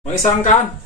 May isang kan.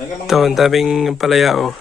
Ito, ang daming palaya, oh.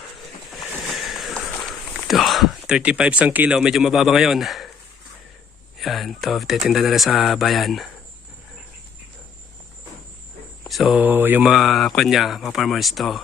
Ito, 35 isang kilo. Medyo mababa ngayon. Yan, ito, titinda nila sa bayan. So, yung mga kanya, mga farmers to,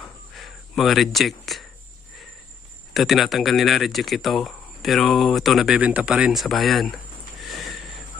mga reject. Ito, tinatanggal nila, reject ito. Pero ito, nabebenta pa rin sa bayan.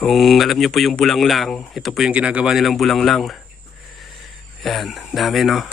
Kung alam nyo po yung bulang lang, ito po yung ginagawa nilang bulang lang. Yan, dami no?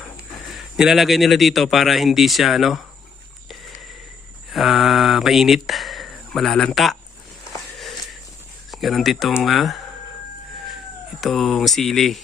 Nilalagay nila dito para hindi siya ano ah, mainit malalanta. Ganon ditong ah, itong sili.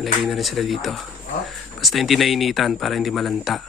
Nilagay na rin sila dito. Basta hindi nainitan para hindi malanta.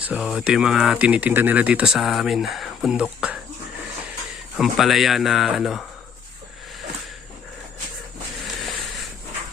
So ito yung mga tinitinda nila dito sa amin bundok. Ang palaya na ano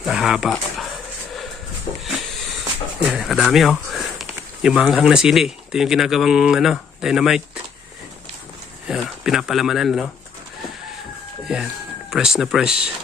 nahaba yan, kadami oh. Yung manghang na sili. Ito yung ginagawang ano, dynamite. Yan, pinapalamanan, no? Yan, press na press.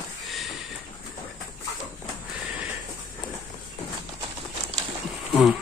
Hmm.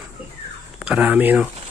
Karami, no?